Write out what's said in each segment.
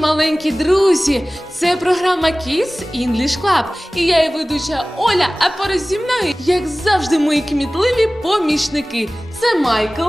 маленькі друзі! Це програма Kids English Club. І я її ведуча Оля, а поруч зі мною, як завжди, мої кмітливі помічники. Це Майкл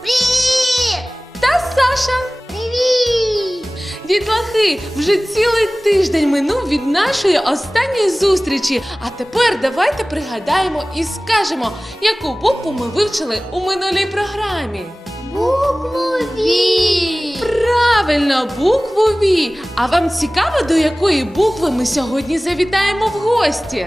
Привіт! та Саша. Привіт! Дітлахи, вже цілий тиждень минув від нашої останньої зустрічі. А тепер давайте пригадаємо і скажемо, яку букву ми вивчили у минулій програмі. Букву Ві! Правильно, букву Ві. А вам цікаво, до якої букви ми сьогодні завітаємо в гості?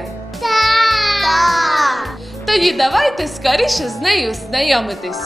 Так! Тоді давайте скоріше з нею знайомитись.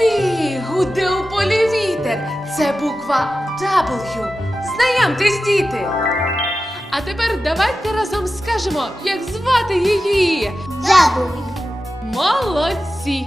Ві, гуде у полі вітер. Це буква W. Знайомтесь, діти. А тепер давайте разом скажемо, як звати її. Дабл. Молодці!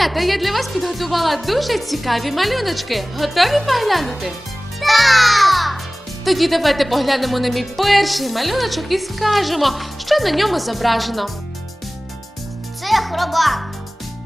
Малята, я для вас підготувала дуже цікаві малюночки. Готові поглянути? Так! Тоді давайте поглянемо на мій перший малюночок і скажемо, що на ньому зображено. Це хробак.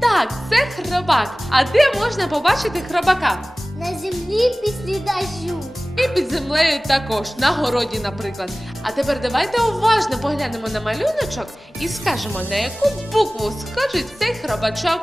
Так, це хробак. А де можна побачити хробака? На землі після дождю. І під землею також, на городі, наприклад. А тепер давайте уважно поглянемо на малюночок і скажемо, на яку букву схожий цей хробачок.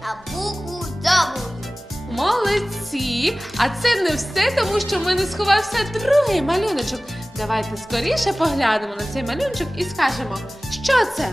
На букву W. Молодці! А це не все, тому що в мене сховався другий малюночок. Давайте скоріше поглянемо на цей малюночок і скажемо, що це?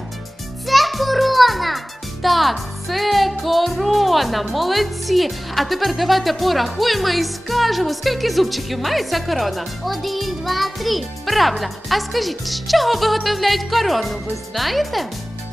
Це корона. Так, це корона. Молодці! А тепер давайте порахуємо і скажемо, скільки зубчиків має ця корона. Один, два, три. Правильно, а скажіть, з чого виготовляють корону? Ви знаєте?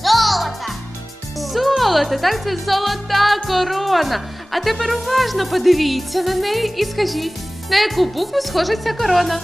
Золото. Золото, так це золота корона. А тепер уважно подивіться на неї і скажіть, на яку букву схожа ця корона?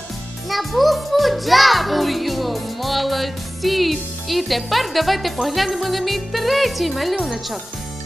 На букву W. Молодці! І тепер давайте поглянемо на мій третій малюночок.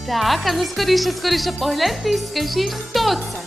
Так, а ну скоріше, скоріше погляньте і скажіть, хто це?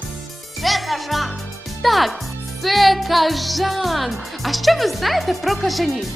Це кажан. Так, це кажан. А що ви знаєте про кажанів?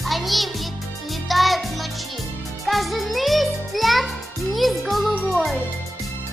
Они летают вночі. Кажани вниз головою.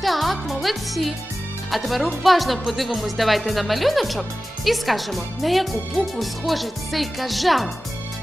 Так, молодці. А тепер уважно подивимось, давайте на малюночок і скажемо, на яку букву схожий цей кажан.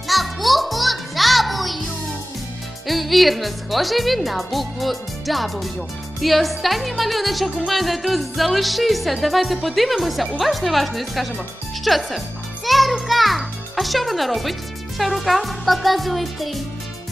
На букву W. Вірно, схожий він на букву W. І останній малюночок у мене тут залишився. Давайте подивимося уважно, уважно і скажемо, що це? Це рука. А що вона робить? Ця рука Показує три.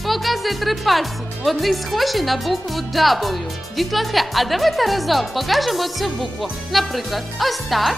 Показує три пальці. Вони схожі на букву W. Дітлахи, а давайте разом покажемо цю букву. Наприклад, ось так.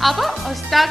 Або ось так.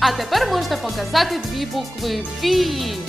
А тепер можна показати дві букви V,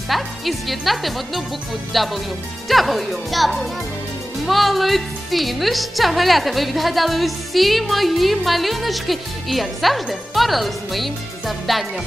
так? І з'єднати в одну букву W. W. W. Молодці! Ну що, малята, ви відгадали усі мої малюночки і, як завжди, впорались з моїм завданням.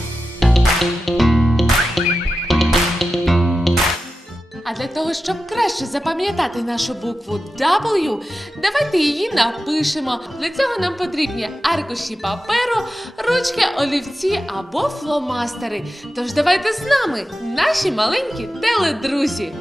А для того, щоб краще запам'ятати нашу букву W, давайте її напишемо. Для цього нам потрібні аркуші паперу, ручки, олівці або фломастери. Тож давайте з нами, наші маленькі теледрузі.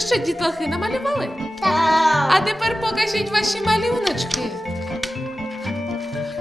Ну що, дітлахи, намалювали? А тепер покажіть ваші малюночки.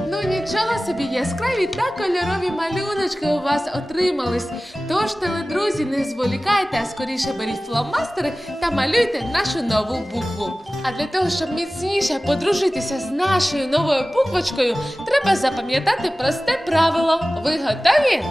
Ну нічого собі, яскраві та кольорові малюночки у вас отримались. Тож, теледрузі, не зволікайте, а скоріше беріть фломастери та малюйте нашу нову букву. А для того, щоб міцніше подружитися з нашою новою буквочкою, треба запам'ятати просте правило. Ви готові?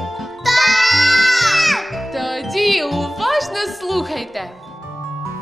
Так. Тоді уважно слухайте.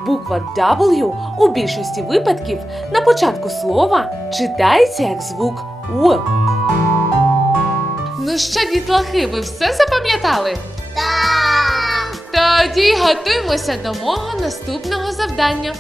Буква W у більшості випадків на початку слова читається як звук В. Ну що, дітлахи, ви все запам'ятали? Так. Тоді готуємося до мого наступного завдання.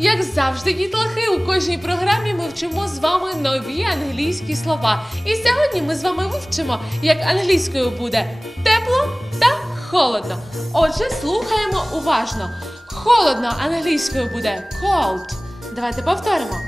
Як завжди, дітлахи, у кожній програмі ми вчимо з вами нові англійські слова. І сьогодні ми з вами вивчимо, як англійською буде та холодно. Отже, слухаємо уважно. Холодно англійською буде cold. Давайте повторимо.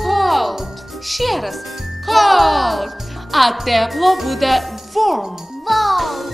Cold. Ще раз. Cold. А тепло буде warm. Бол.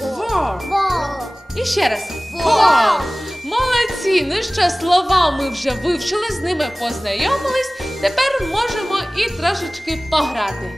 Warm. Бол. І ще раз. Warm. Warm. Молодці! Ну що, слова ми вже вивчили, з ними познайомились. Тепер можемо і трошечки пограти.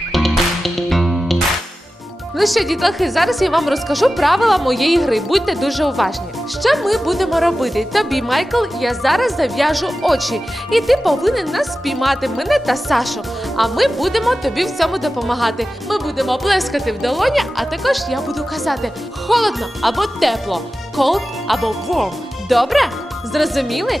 Ну що, дітлахи, зараз я вам розкажу правила моєї гри. Будьте дуже уважні. Що ми будемо робити? Тобі, Майкл, я зараз зав'яжу очі, і ти повинен нас спіймати, мене та Сашу. А ми будемо тобі в цьому допомагати. Ми будемо плескати в долоні, а також я буду казати холодно або тепло, cold або warm. Добре? Зрозуміли?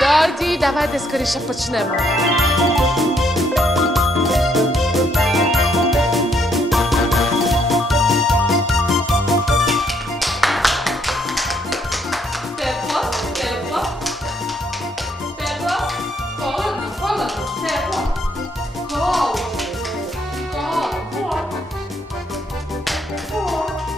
Тоді давайте скоріше почнемо.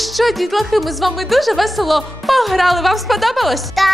Що, дітлахи, ми з вами дуже весело пограли. Вам сподобалось? Так.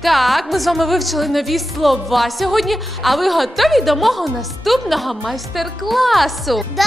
Так, ми з вами вивчили нові слова сьогодні. А ви готові до мого наступного майстер-класу? Да.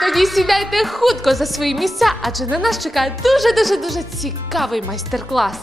Тоді сідайте хутко за свої місця, адже на нас чекає дуже дуже дуже цікавий майстер-клас.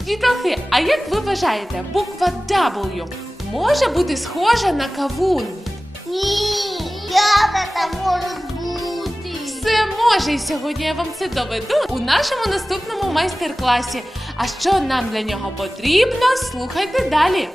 Дітлахи, а як ви вважаєте, буква W може бути схожа на кавун? Ні. Як це може бути? Все може, і сьогодні я вам це доведу у нашому наступному майстер-класі. А що нам для нього потрібно, слухайте далі.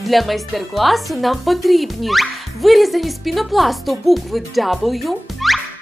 Для майстер-класу нам потрібні вирізані з пінопласту букви W,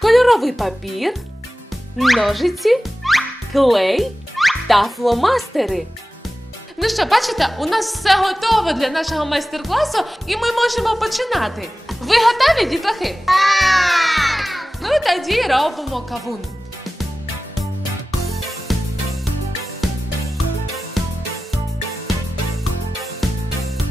кольоровий папір, ножиці, клей та фломастери. Ну що, бачите, у нас все готово для нашого майстер-класу, і ми можемо починати. Ви готові, дітлахи? Так. Ну тоді робимо кавун.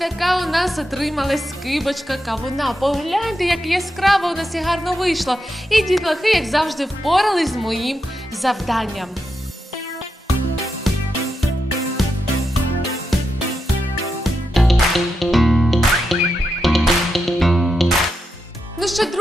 Така у нас отрималась скибочка кавуна. Погляньте, як яскраво у нас і гарно вийшло. І дітлахи, як завжди, впорались з моїм завданням.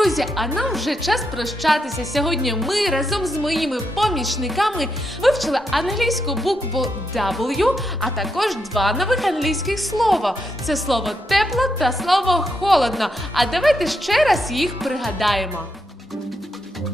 Друзі, а нам вже час прощатися. Сьогодні ми разом з моїми помічниками вивчили англійську букву W, а також два нових англійських слова. Це слово тепло та слово холодно. А давайте ще раз їх пригадаємо.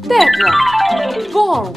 Тепло. Warm.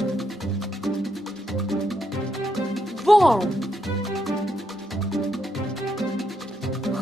Warm.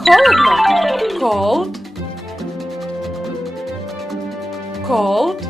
Холодно. Cold. Cold.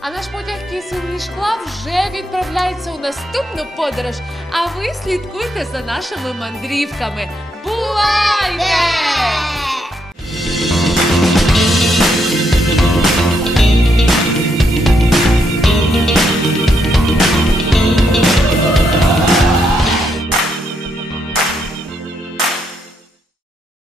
А наш потяг кисельні шкла вже відправляється у наступну подорож. А ви слідкуйте за нашими мандрівками. Бувайте!